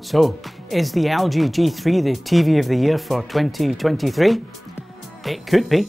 So, is the LG G3 the TV of the year for 2023? It could be.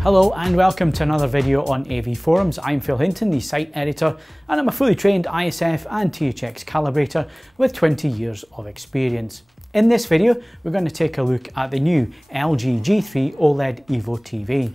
Hello and welcome to another video on AV Forums. I'm Phil Hinton, the site editor, and I'm a fully trained ISF and THX calibrator with 20 years of experience. In this video, we're going to take a look at the new LG G3 OLED EVO TV.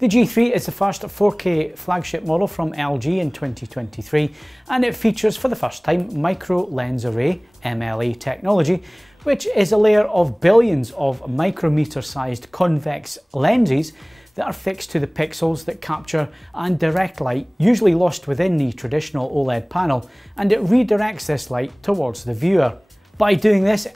The G3 is the first 4K flagship model from LG in 2023 and it features for the first time micro lens array MLA technology which is a layer of billions of micrometer sized convex lenses that are fixed to the pixels that capture and direct light, usually lost within the traditional OLED panel, and it redirects this light towards the viewer. By doing this,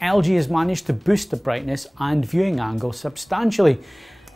LG has managed to boost the brightness and viewing angle substantially,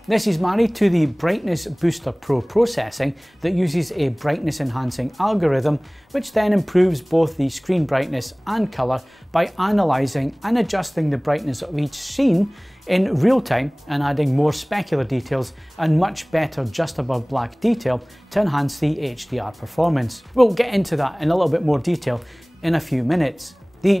this is married to the Brightness Booster Pro processing that uses a brightness enhancing algorithm which then improves both the screen brightness and colour by analysing and adjusting the brightness of each scene in real time and adding more specular details and much better just above black detail to enhance the HDR performance. We'll get into that in a little bit more detail in a few minutes. The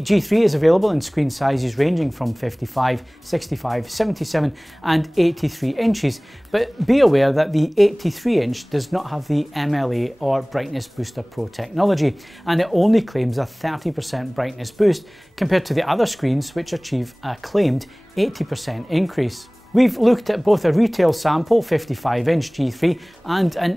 G3 is available in screen sizes ranging from 55, 65, 77 and 83 inches, but be aware that the 83 inch does not have the MLA or Brightness Booster Pro technology, and it only claims a 30% brightness boost compared to the other screens which achieve a claimed 80% increase. We've looked at both a retail sample 55 inch G3 and an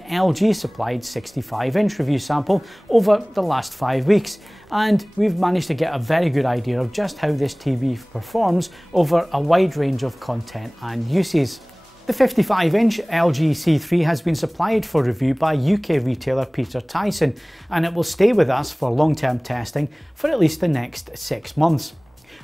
LG supplied 65 inch review sample over the last five weeks and we've managed to get a very good idea of just how this TV performs over a wide range of content and uses. The 55 inch LG G3 has been supplied for review by UK retailer Peter Tyson and it will stay with us for long term testing for at least the next six months.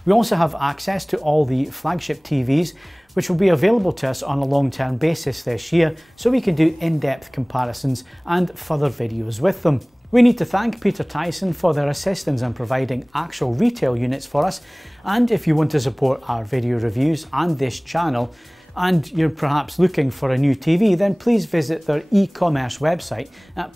We also have access to all the flagship TVs which will be available to us on a long-term basis this year so we can do in-depth comparisons and further videos with them. We need to thank Peter Tyson for their assistance in providing actual retail units for us and if you want to support our video reviews and this channel and you're perhaps looking for a new TV then please visit their e-commerce website at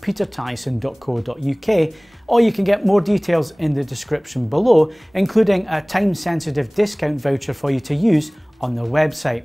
petertyson.co.uk or you can get more details in the description below including a time sensitive discount voucher for you to use on their website.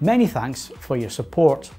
Many thanks for your support.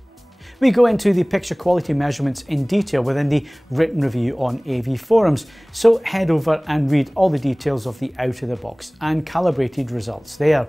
We go into the picture quality measurements in detail within the written review on AV Forums, so head over and read all the details of the out of the box and calibrated results there.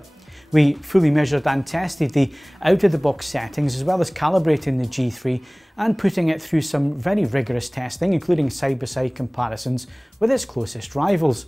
We fully measured and tested the out of the box settings as well as calibrating the G3 and putting it through some very rigorous testing including side by side comparisons with its closest rivals.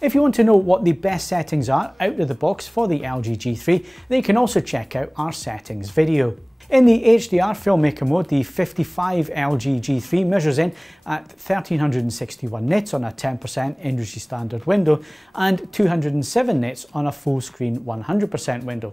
If you want to know what the best settings are out of the box for the LG G3, then you can also check out our settings video. In the HDR filmmaker mode, the 55 LG G3 measures in at 1361 nits on a 10% industry standard window and 207 nits on a full screen 100% window.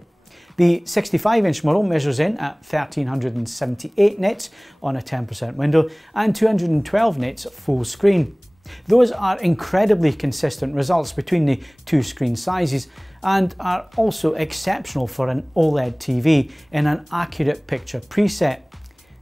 The 65 inch model measures in at 1378 nits on a 10% window and 212 nits full screen. Those are incredibly consistent results between the two screen sizes and are also exceptional for an OLED TV in an accurate picture preset.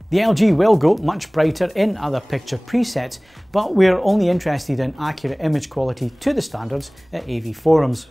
The LG will go much brighter in other picture presets, but we're only interested in accurate image quality to the standards at AV Forums.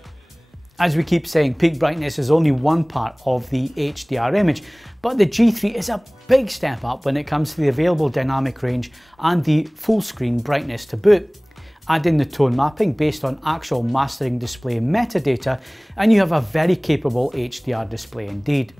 As we keep saying, peak brightness is only one part of the HDR image, but the G3 is a big step up when it comes to the available dynamic range and the full screen brightness to boot. Add in the tone mapping based on actual mastering display metadata, and you have a very capable HDR display indeed.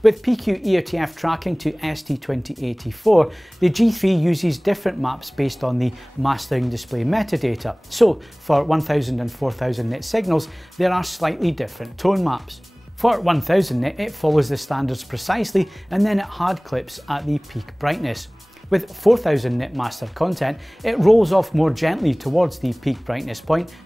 With PQ EOTF tracking to ST2084, the G3 uses different maps based on the mastering display metadata. So for 1000 and 4000 nit signals, there are slightly different tone maps. For 1000 nit, it follows the standards precisely and then it hard clips at the peak brightness. With 4000 nit master content, it rolls off more gently towards the peak brightness point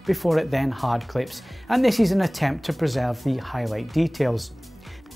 before it then hard clips, and this is an attempt to preserve the highlight details.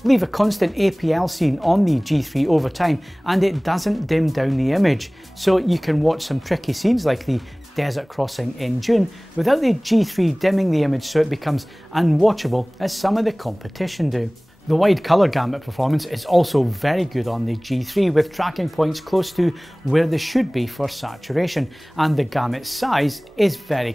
Leave a constant APL scene on the G3 over time and it doesn't dim down the image, so you can watch some tricky scenes like the desert crossing in Dune without the G3 dimming the image so it becomes unwatchable as some of the competition do. The wide colour gamut performance is also very good on the G3 with tracking points close to where they should be for saturation and the gamut size is very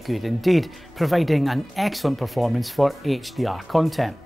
good indeed, providing an excellent performance for HDR content.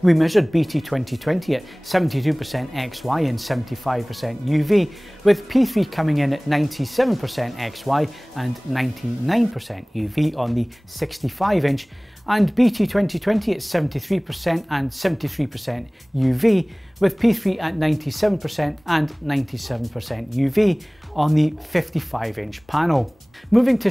We measured BT 2020 at 72% XY and 75% UV, with P3 coming in at 97% XY and 99% UV on the 65 inch and BT 2020 at 73% and 73% UV, with P3 at 97% and 97% UV on the 55 inch panel. Moving to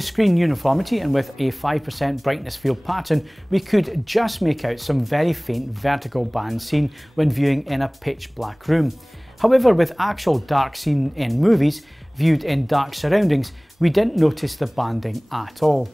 screen uniformity and with a 5% brightness field pattern, we could just make out some very faint vertical bands seen when viewing in a pitch black room. However, with actual dark seen in movies, viewed in dark surroundings, we didn't notice the banding at all.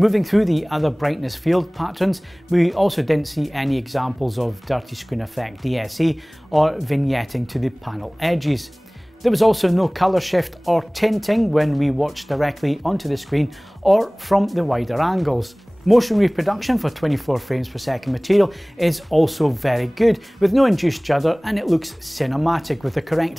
Moving through the other brightness field patterns, we also didn't see any examples of dirty screen effect DSE or vignetting to the panel edges. There was also no colour shift or tinting when we watched directly onto the screen or from the wider angles. Motion reproduction for 24 frames per second material is also very good, with no induced judder and it looks cinematic with the correct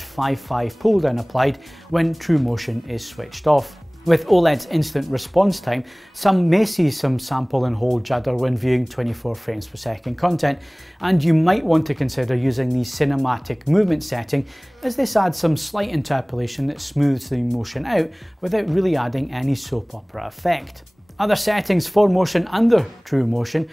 5.5 pull down applied when true motion is switched off. With OLED's instant response time, some may see some sample and hold judder when viewing 24 frames per second content, and you might want to consider using the cinematic movement setting as this adds some slight interpolation that smooths the motion out without really adding any soap opera effect. Other settings for motion under true motion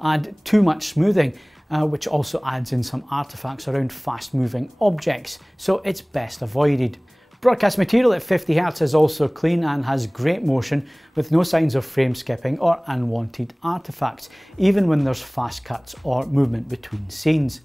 add too much smoothing, uh, which also adds in some artifacts around fast moving objects, so it's best avoided. Broadcast material at 50Hz is also clean and has great motion with no signs of frame skipping or unwanted artifacts, even when there's fast cuts or movement between scenes.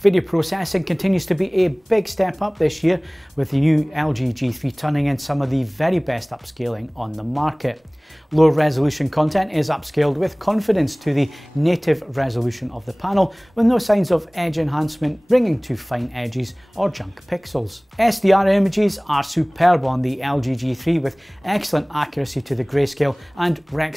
Video processing continues to be a big step up this year with the new LG G3 turning in some of the very best upscaling on the market. Low resolution content is upscaled with confidence to the native resolution of the panel with no signs of edge enhancement bringing to fine edges or junk pixels. SDR images are superb on the LG G3 with excellent accuracy to the grayscale and Rec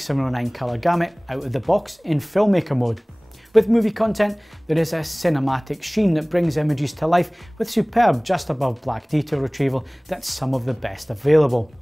709 color gamut out of the box in filmmaker mode. With movie content, there is a cinematic sheen that brings images to life with superb just above black detail retrieval that's some of the best available.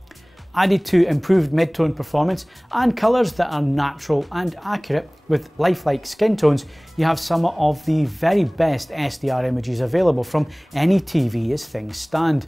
Added to improved mid-tone performance and colours that are natural and accurate with lifelike skin tones, you have some of the very best SDR images available from any TV as things stand.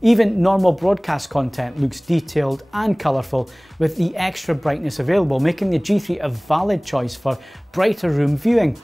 Even normal broadcast content looks detailed and colourful with the extra brightness available, making the G3 a valid choice for brighter room viewing.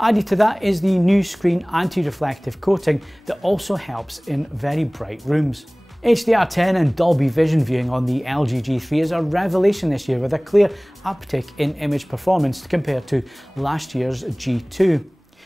Added to that is the new screen anti-reflective coating that also helps in very bright rooms. HDR10 and Dolby Vision viewing on the LG G3 is a revelation this year with a clear uptick in image performance compared to last year's G2.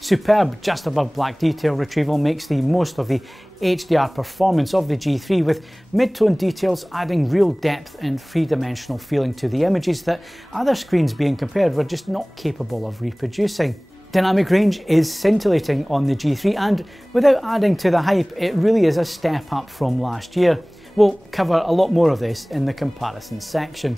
Superb just above black detail retrieval makes the most of the HDR performance of the G3 with mid-tone details adding real depth and three-dimensional feeling to the images that other screens being compared were just not capable of reproducing. Dynamic range is scintillating on the G3 and without adding to the hype, it really is a step up from last year. We'll cover a lot more of this in the comparison section.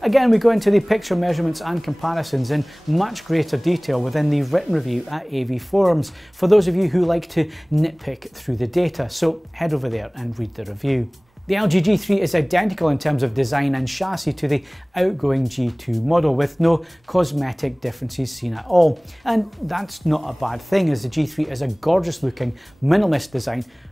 Again, we go into the picture measurements and comparisons in much greater detail within the written review at AV Forums for those of you who like to nitpick through the data, so head over there and read the review. The LG G3 is identical in terms of design and chassis to the outgoing G2 model with no cosmetic differences seen at all. And that's not a bad thing as the G3 is a gorgeous looking minimalist design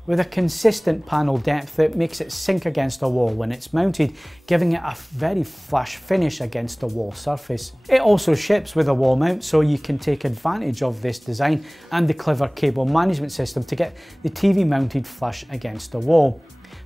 with a consistent panel depth that makes it sink against a wall when it's mounted, giving it a very flush finish against the wall surface. It also ships with a wall mount so you can take advantage of this design and the clever cable management system to get the TV mounted flush against the wall.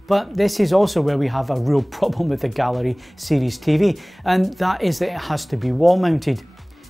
But this is also where we have a real problem with the Gallery Series TV, and that is that it has to be wall mounted.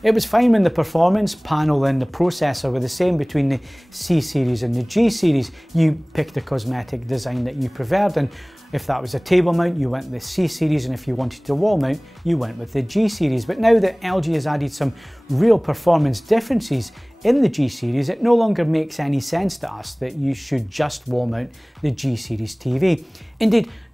It was fine when the performance panel and the processor were the same between the C series and the G series. You picked the cosmetic design that you preferred and If that was a table mount, you went with the C series, and if you wanted to wall mount, you went with the G series. But now that LG has added some real performance differences in the G series, it no longer makes any sense to us that you should just wall mount the G series TV. Indeed,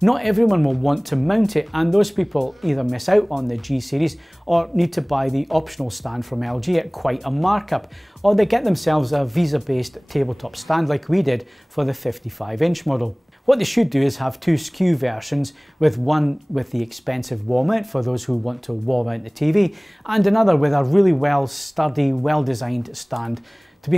not everyone will want to mount it, and those people either miss out on the G series or need to buy the optional stand from LG at quite a markup, or they get themselves a VESA based tabletop stand like we did for the 55 inch model. What they should do is have two SKU versions, with one with the expensive wall mount for those who want to wall mount the TV, and another with a really well sturdy, well designed stand to be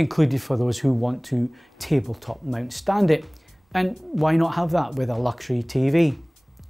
included for those who want to tabletop mount stand it. And why not have that with a luxury TV?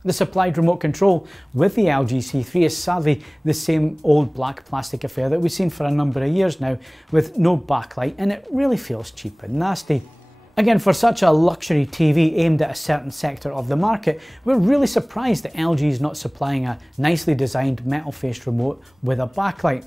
The supplied remote control with the LG G3 is sadly the same old black plastic affair that we've seen for a number of years now with no backlight and it really feels cheap and nasty. Again, for such a luxury TV aimed at a certain sector of the market, we're really surprised that LG is not supplying a nicely designed metal-faced remote with a backlight.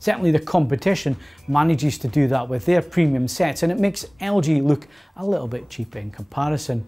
Certainly the competition manages to do that with their premium sets and it makes LG look a little bit cheap in comparison.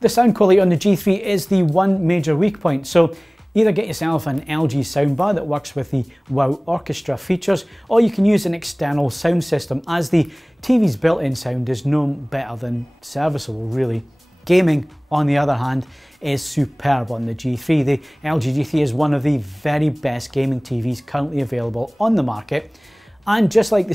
The sound quality on the G3 is the one major weak point, so Either get yourself an LG soundbar that works with the WOW Orchestra features, or you can use an external sound system as the TV's built-in sound is no better than serviceable really. Gaming, on the other hand, is superb on the G3. The LG G3 is one of the very best gaming TVs currently available on the market and just like the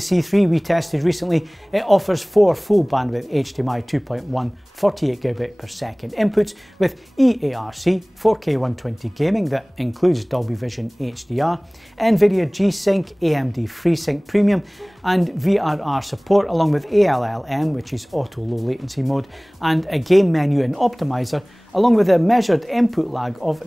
C3 we tested recently, it offers four full bandwidth HDMI 2.1 48 gigabit per second inputs with eARC 4K 120 gaming that includes Dolby Vision HDR, NVIDIA G-Sync, AMD FreeSync Premium and VRR support along with ALLM which is auto low latency mode and a game menu and optimizer along with a measured input lag of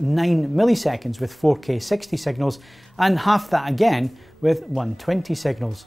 9 milliseconds with 4K 60 signals. And half that again with 120 signals.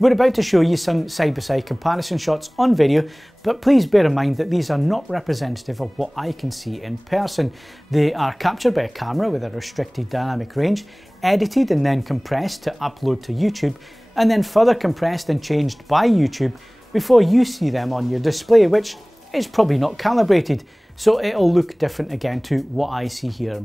We're about to show you some side-by-side -side comparison shots on video, but please bear in mind that these are not representative of what I can see in person. They are captured by a camera with a restricted dynamic range, edited and then compressed to upload to YouTube, and then further compressed and changed by YouTube before you see them on your display, which is probably not calibrated, so it'll look different again to what I see here in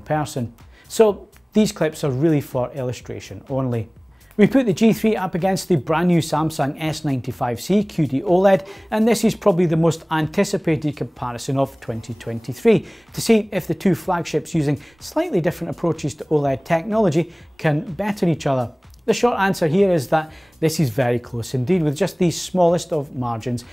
person. So these clips are really for illustration only. We put the G3 up against the brand new Samsung S95C QD OLED and this is probably the most anticipated comparison of 2023 to see if the two flagships using slightly different approaches to OLED technology can better each other. The short answer here is that this is very close indeed with just the smallest of margins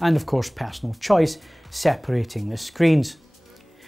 and of course personal choice separating the screens.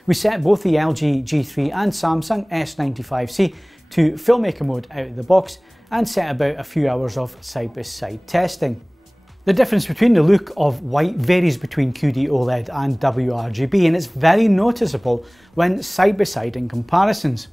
We set both the LG G3 and Samsung S95C to filmmaker mode out of the box and set about a few hours of side-by-side -side testing. The difference between the look of white varies between QD OLED and WRGB and it's very noticeable when side-by-side -side in comparisons.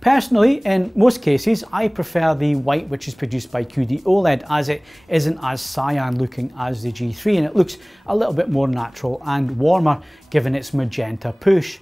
Personally, in most cases, I prefer the white which is produced by QD OLED as it isn't as cyan looking as the G3 and it looks a little bit more natural and warmer given its magenta push.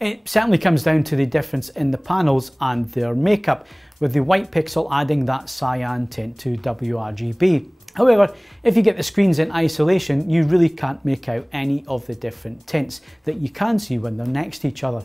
It certainly comes down to the difference in the panels and their makeup, with the white pixel adding that cyan tint to WRGB. However, if you get the screens in isolation, you really can't make out any of the different tints that you can see when they're next to each other.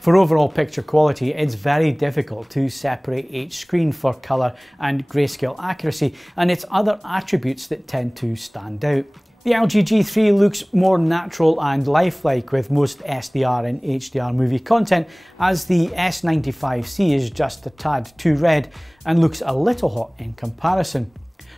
For overall picture quality, it's very difficult to separate each screen for colour and grayscale accuracy, and it's other attributes that tend to stand out. The LG G3 looks more natural and lifelike with most SDR and HDR movie content as the S95C is just a tad too red and looks a little hot in comparison.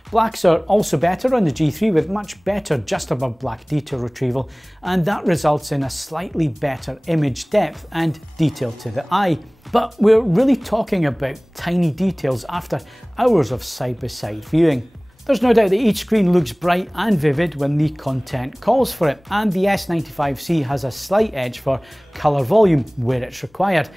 Blacks are also better on the G3 with much better just above black detail retrieval and that results in a slightly better image depth and detail to the eye. But we're really talking about tiny details after hours of side-by-side -side viewing. There's no doubt that each screen looks bright and vivid when the content calls for it, and the S95C has a slight edge for colour volume where it's required,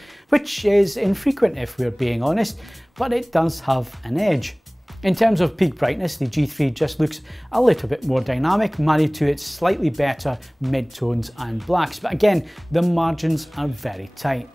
which is infrequent if we're being honest, but it does have an edge. In terms of peak brightness, the G3 just looks a little bit more dynamic, married to its slightly better mid-tones and blacks, but again, the margins are very tight.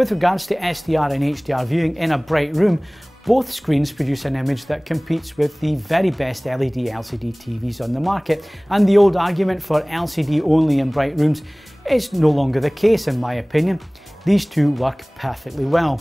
With regards to SDR and HDR viewing in a bright room, both screens produce an image that competes with the very best LED LCD TVs on the market, and the old argument for LCD only in bright rooms is no longer the case in my opinion. these two work perfectly well.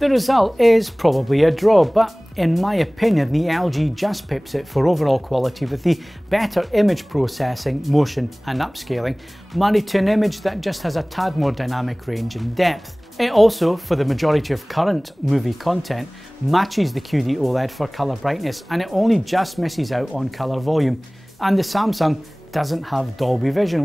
The result is probably a draw, but in my opinion, the LG just pips it for overall quality with the better image processing, motion and upscaling, married to an image that just has a tad more dynamic range and depth. It also, for the majority of current movie content, matches the QD OLED for colour brightness and it only just misses out on colour volume. And the Samsung doesn't have Dolby Vision,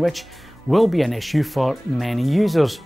which will be an issue for many users.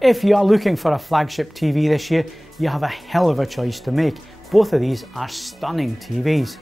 If you are looking for a flagship TV this year, you have a hell of a choice to make. Both of these are stunning TVs.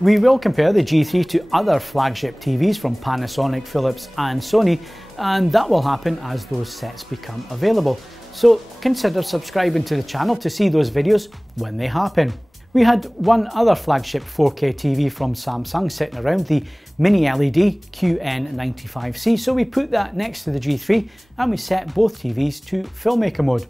We will compare the G3 to other flagship TVs from Panasonic, Philips and Sony and that will happen as those sets become available. So consider subscribing to the channel to see those videos when they happen. We had one other flagship 4K TV from Samsung sitting around, the Mini LED QN95C, so we put that next to the G3 and we set both TVs to filmmaker mode.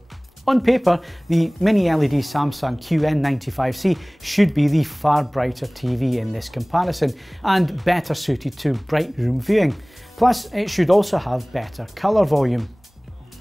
On paper, the Mini LED Samsung QN95C should be the far brighter TV in this comparison and better suited to bright room viewing. Plus, it should also have better colour volume.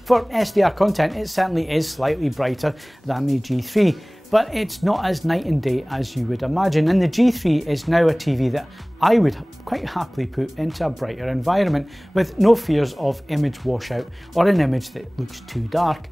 For SDR content, it certainly is slightly brighter than the G3, but it's not as night and day as you would imagine. And the G3 is now a TV that I would quite happily put into a brighter environment with no fears of image washout or an image that looks too dark.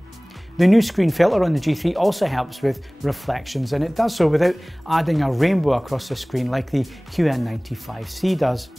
The new screen filter on the G3 also helps with reflections and it does so without adding a rainbow across the screen like the QN95C does.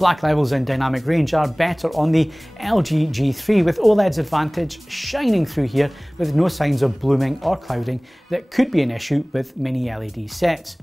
Black levels and dynamic range are better on the LG G3 with OLED's advantage shining through here with no signs of blooming or clouding that could be an issue with mini LED sets.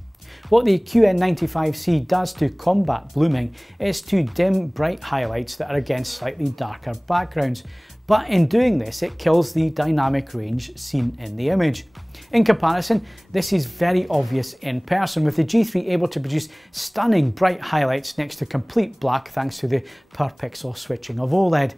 What the QN95C does to combat blooming is to dim bright highlights that are against slightly darker backgrounds, but in doing this it kills the dynamic range seen in the image. In comparison, this is very obvious in person with the G3 able to produce stunning bright highlights next to complete black thanks to the per pixel switching of OLED.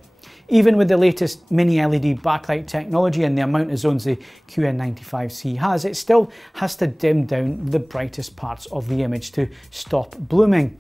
Even with the latest mini LED backlight technology and the amount of zones the QN95C has, it still has to dim down the brightest parts of the image to stop blooming.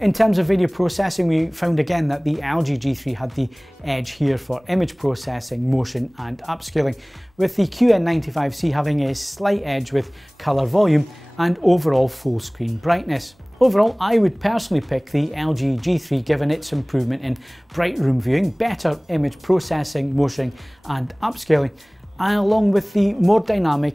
In terms of video processing, we found again that the LG G3 had the edge here for image processing, motion and upscaling, with the QN95C having a slight edge with colour volume and overall full screen brightness. Overall, I would personally pick the LG G3 given its improvement in bright room viewing, better image processing, motion and upscaling, and along with the more dynamic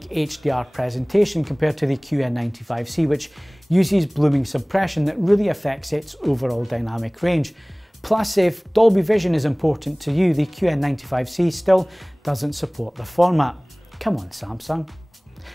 HDR presentation compared to the QN95C, which uses blooming suppression that really affects its overall dynamic range. Plus, if Dolby Vision is important to you, the QN95C still doesn't support the format. Come on, Samsung.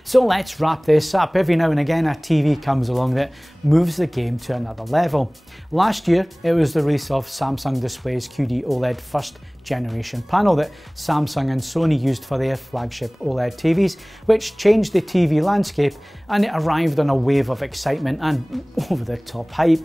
So let's wrap this up. Every now and again a TV comes along that moves the game to another level. Last year it was the release of Samsung Display's QD OLED first generation panel that Samsung and Sony used for their flagship OLED TVs, which changed the TV landscape and it arrived on a wave of excitement and over the top hype.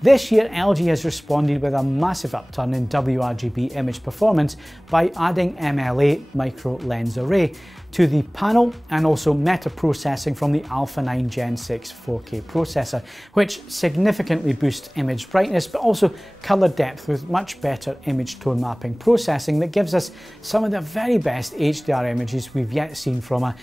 This year, LG has responded with a massive upturn in WRGB image performance by adding MLA micro lens array to the panel and also meta processing from the Alpha 9 Gen 6 4K processor, which significantly boosts image brightness but also color depth with much better image tone mapping processing that gives us some of the very best HDR images we've yet seen from a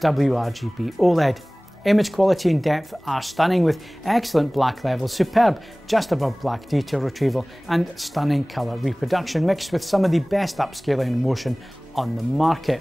WRGB OLED. Image quality and depth are stunning with excellent black levels, superb just above black detail retrieval and stunning colour reproduction mixed with some of the best upscaling motion on the market.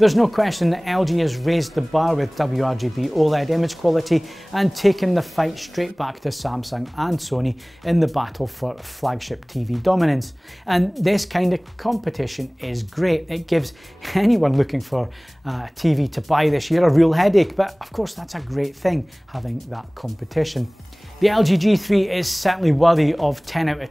There's no question that LG has raised the bar with WRGB OLED image quality and taken the fight straight back to Samsung and Sony in the battle for flagship TV dominance. And this kind of competition is great. It gives anyone looking for uh, a TV to buy this year a real headache, but of course that's a great thing, having that competition. The LG G3 is certainly worthy of 10 out of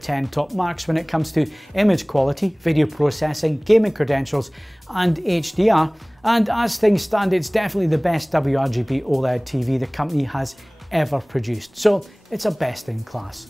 10 top marks when it comes to image quality, video processing, gaming credentials and HDR and as things stand it's definitely the best WRGB OLED TV the company has ever produced so it's a best in class.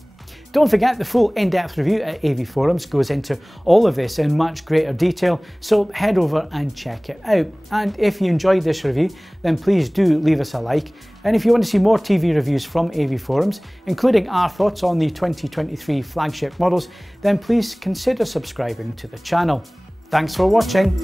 Don't forget the full in-depth review at AV Forums goes into all of this in much greater detail, so head over and check it out. And if you enjoyed this review, then please do leave us a like. And if you want to see more TV reviews from AV Forums, including our thoughts on the 2023 flagship models, then please consider subscribing to the channel. Thanks for watching.